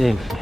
Pięknie.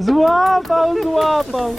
Złapał, złapał.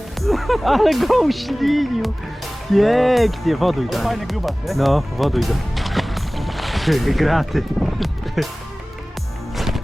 Ale go uślinił. Pięknie, woduj tam. Fajny grubas, nie? No, woduj go. Graty.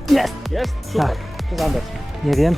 Jest! Jest? Super. Tak. Co za andać? Nie wiem.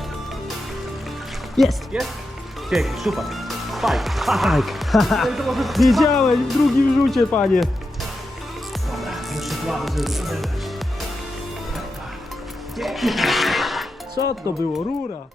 Jest! Jest? Pięknie, super. Fajnie. Tak. Wiedziałeś w drugim rzucie, panie. Co to było? Rura.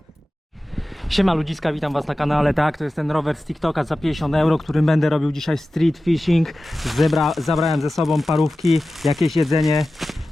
Siema ludziska, witam was na kanale, tak, to jest ten rower z TikToka za 50 euro, którym będę robił dzisiaj street fishing. Zebra, zabrałem ze sobą parówki, jakieś jedzenie,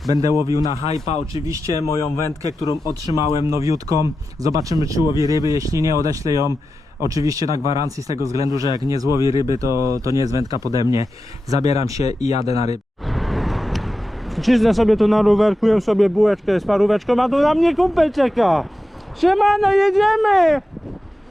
będę łowił na hypa, oczywiście moją wędkę, którą otrzymałem nowiutką. Zobaczymy czy łowi ryby, jeśli nie odeślę ją oczywiście na gwarancji z tego względu, że jak nie złowi ryby to, to nie jest wędka pode mnie. Zabieram się i jadę na ryby. Cisnę sobie tu na rowerku, jem sobie bułeczkę z paróweczką, a tu na mnie kumpel czeka. Siemano, jedziemy!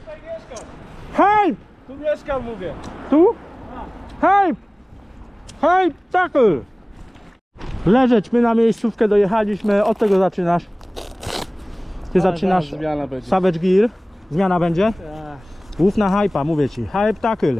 Tutaj mieszkam. Hype! Tu mieszkam, mówię. Tu? Hype! Hype, tackle! Leżeć, my na miejscówkę dojechaliśmy, od tego zaczynasz. Ty zaczynasz Zmiana będzie. Savage Gear, zmiana będzie? Tak. Łów na hypa, mówię ci, hype tackle.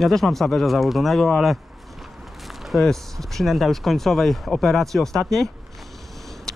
Ja też mam Savage'a założonego, ale to jest przynęta już końcowej operacji ostatniej.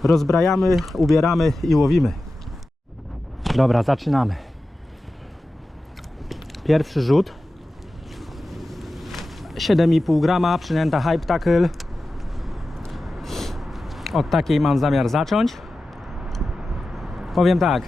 Rozbrajamy, ubieramy i łowimy. Dobra, zaczynamy. Pierwszy rzut. 7,5 grama, przynęta hype tackle. Od takiej mam zamiar zacząć. Powiem tak,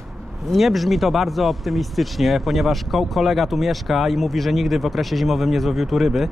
nie brzmi to bardzo optymistycznie, ponieważ ko- kolega tu mieszka i mówi, że nigdy w okresie zimowym nie złowił tu ryby.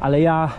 Ale ja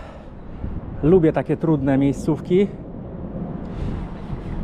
lubię takie trudne miejscówki,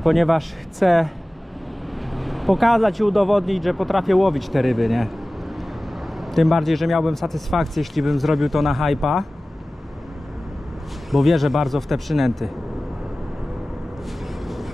ponieważ chcę pokazać i udowodnić, że potrafię łowić te ryby, nie? Tym bardziej, że miałbym satysfakcję, jeśli bym zrobił to na hypa, bo wierzę bardzo w te przynęty.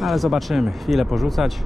Ale zobaczymy, chwilę porzucać.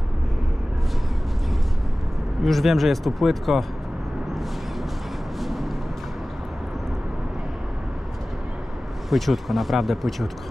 Już wiem, że jest tu płytko. Płyciutko, naprawdę płyciutko.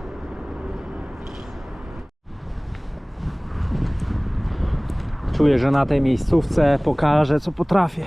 Czuję, że na tej miejscówce pokażę, co potrafię.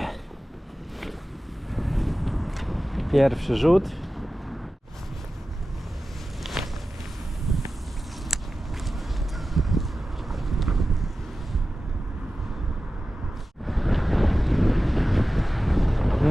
Pierwszy rzut.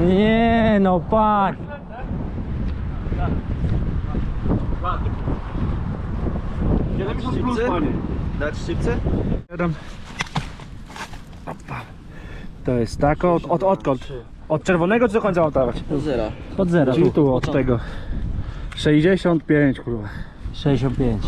Nie, no pak. plus, panie. Dać szczypce? To jest tak, od, od, odkąd? Od czerwonego czy do końca mam dawać? Do zera. Od zera. Czyli tu, od tego. 65, kurwa. 65.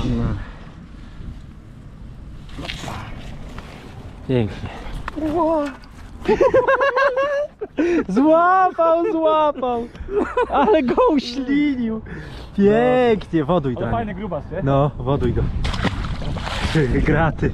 Pięknie. Złapał, złapał. Ale go uślinił. Pięknie, woduj Ale fajny grubas, nie? No, woduj go. Graty.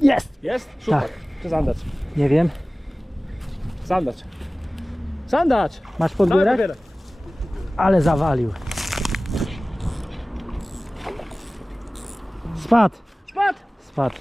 Jest! Jest? Super. Tak. Czy zandacz? Nie wiem. Zandacz. Zandacz! Masz pobieraj. Ale zawalił. Spadł, Spadł! spadł.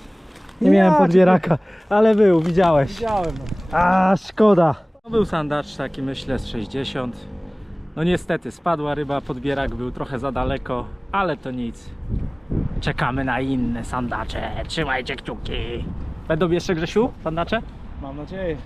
Nie Ja miałem podbieraka, ale był, widziałeś. Widziałem, no. A, szkoda. To był sandacz taki, myślę, z 60. No niestety, spadła ryba, podbierak był trochę za daleko, ale to nic. Czekamy na inne sandacze. Trzymajcie kciuki. Będą jeszcze, Grzesiu, sandacze? Mam nadzieję.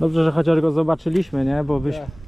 Dobrze, że chociaż go zobaczyliśmy, nie? Bo byś... Tak.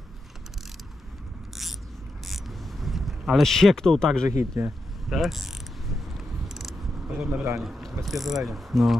Ale sieknął tak, że hitnie. Tak? Porządne branie. Bez pierdolenia. No.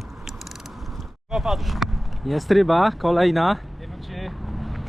Opadł. Jest ryba, kolejna. Nie wiem czy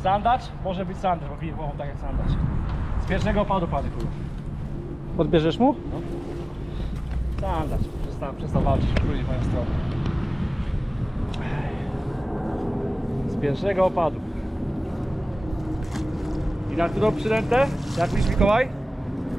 sandacz? Może być sandacz, bo filmował tak jak sandacz. Z pierwszego opadu padł, kurwa. Podbierzesz mu? Sandacz. Przestał, przestał walczyć, wrócić w moją stronę. Z pierwszego opadu. I na którą przynętę? Jak myślisz Mikołaj?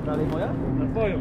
Dalej moja? Na twoją.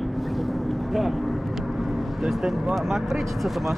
To jest ten ma- McFree, czy co to masz?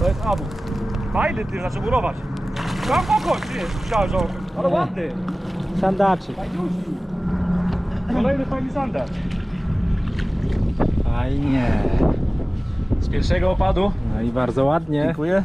To jest abus. Fajny ty, zaczął murować. Kokos, ty jest, myślałem, że on- ale ładny. Sandaczyk. Fajniuśki. Kolejny fajny sandacz. Fajnie. Z pierwszego opadu. No i bardzo ładnie. Dziękuję.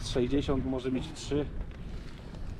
Z 60 może mieć 3,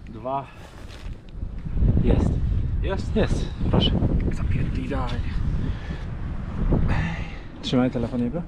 2. Jest. Jest? Jest. Proszę. Zapięty idealnie. Trzymaj telefon jego.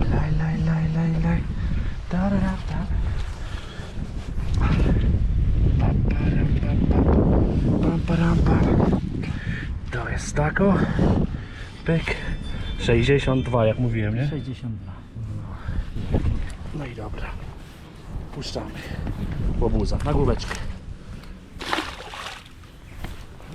Laj, laj, laj, laj, laj. Pam. To jest tako. Pyk. 62 jak mówiłem, nie? 62. No i dobra. Puszczamy. Łobuza na główeczkę.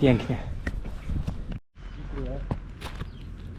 Pięknie. Dziękuję.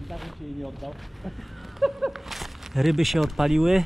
I tak bym ci jej nie oddał. Ryby się odpaliły,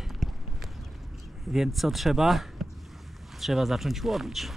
więc co trzeba? Trzeba zacząć łowić.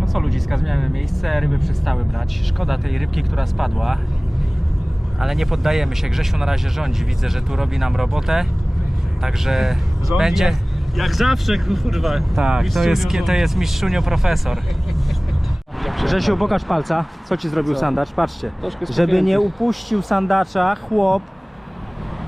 No co ludziska, zmieniamy miejsce, ryby przestały brać. Szkoda tej rybki, która spadła. Ale nie poddajemy się. Grzesiu na razie rządzi. Widzę, że tu robi nam robotę. Także będzie... Jak, jak zawsze, kurwa. Tak, to jest, to jest mistrzunio profesor. Grzesiu, pokaż palca. Co ci zrobił Co? sandacz? Patrzcie. Żeby nie upuścił sandacza, chłop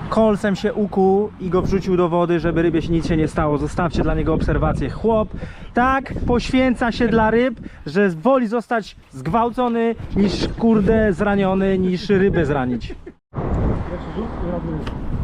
kolcem się ukuł i go wrzucił do wody, żeby rybie się nic się nie stało. Zostawcie dla niego obserwację. Chłop tak poświęca się dla ryb, że woli zostać zgwałcony niż kurde zraniony, niż rybę zranić.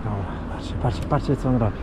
Dobra, patrzcie, patrzcie, patrzcie co on robi.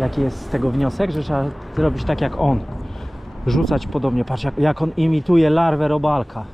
Jaki jest z tego wniosek, że trzeba zrobić tak jak on. Rzucać podobnie. Patrz jak, jak on imituje larwę robalka.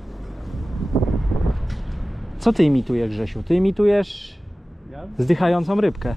Co ty imitujesz, Grzesiu? Ty imitujesz? Zdychającą rybkę.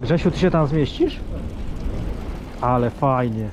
Grzesiu, ty się tam zmieścisz? Ale fajnie.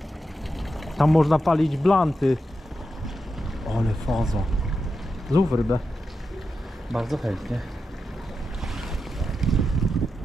Tam można palić blanty. Ale faza. Złów rybę. Bardzo chętnie.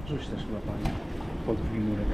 Rzuć też chyba pani. Pod murek.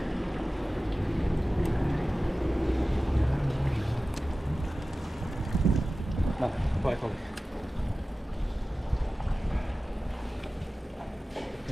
Dawaj, pojechał.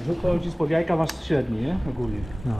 Rzut powiem ci spod jajka masz średni, nie? Ogólnie. No.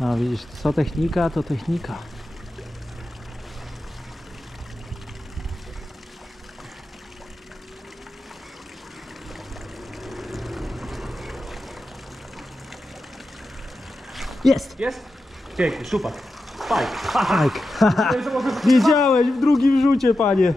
No widzisz, co technika, to technika. Jest! Jest? Piękny, szczupak. Fajk. Tak! Wiedziałeś w drugim rzucie, panie!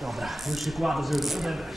Dobra, już się kładę, żeby to odebrać.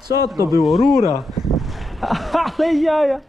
Co to było? Rura! Ale jaja!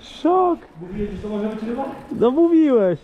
Szok! Mówiłeś, że to może być ryba? No mówiłeś!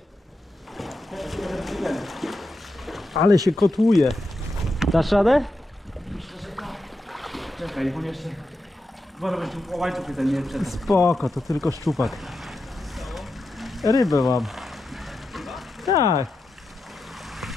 Ale się kotłuje. Dasz radę? Czekaj, bo jeszcze... Może być łańcuch jeden nie przed. Spoko, to tylko szczupak. Rybę mam. Tak.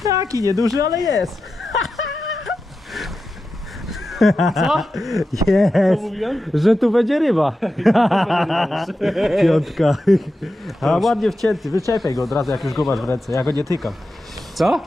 Taki nieduży, ale jest. Co? Jest. Mówiłem? Że tu będzie ryba. Piątka. A ładnie wcięty. Wyczepiaj go od razu, jak już go masz w ręce. Ja go nie tykam. Co?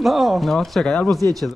No, No, czekaj, albo zdjęcie.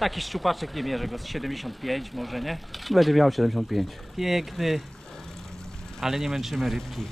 Taki szczupaczek nie mierzę go z 75 może, nie? będzie miał 75. Piękny. Ale nie męczymy rybki.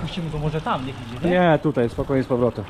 Puścimy go może tam, niech idzie, nie? Nie, tutaj, spokojnie z powrotem.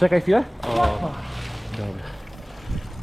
Czekaj chwilę. Dobra.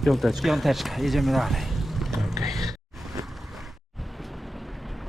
Piąteczka. Piąteczka, jedziemy dalej.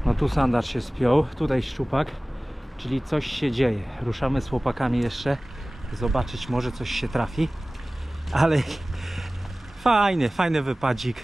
No tu sandacz się spiął, tutaj szczupak, czyli coś się dzieje. Ruszamy z chłopakami jeszcze, zobaczyć może coś się trafi, ale fajny, fajny wypadzik.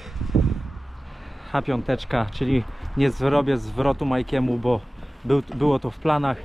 A piąteczka, czyli nie zrobię zwrotu Majkiemu, bo był, było to w planach.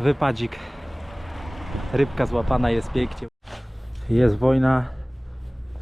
Wypadzik. Rybka złapana jest pięknie. Jest wojna,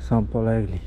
są polegli.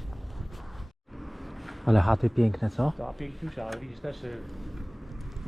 Ale chaty piękne, co? Ta piękniusia, ale widzisz też y,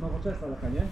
nowoczesna taka, nie?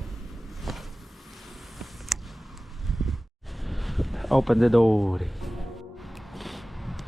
Open the door.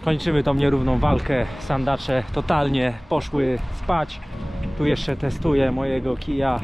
Kończymy tą nierówną walkę. Sandacze totalnie poszły spać. Tu jeszcze testuję mojego kija.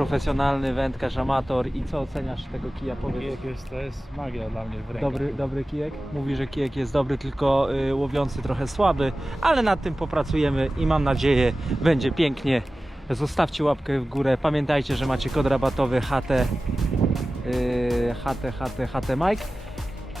Profesjonalny wędkarz, amator. I co oceniasz tego kija? Powiedz. Kijek jest, to jest magia dla mnie w rękach. Dobry, dobry kijek? Mówi, że kijek jest dobry, tylko y, łowiący trochę słaby, ale nad tym popracujemy i mam nadzieję będzie pięknie. Zostawcie łapkę w górę. Pamiętajcie, że macie kod rabatowy HT y, HT HT HT Mike.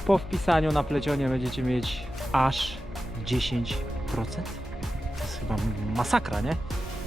Po wpisaniu na plecionie będziecie mieć aż 10%. To jest chyba masakra, nie?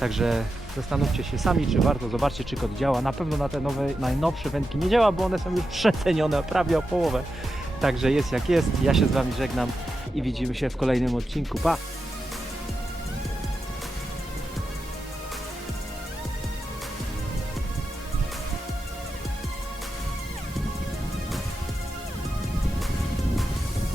Także zastanówcie się sami, czy warto. Zobaczcie, czy kod działa. Na pewno na te nowe, najnowsze wędki nie działa, bo one są już przecenione prawie o połowę. Także jest jak jest. Ja się z Wami żegnam i widzimy się w kolejnym odcinku. Pa!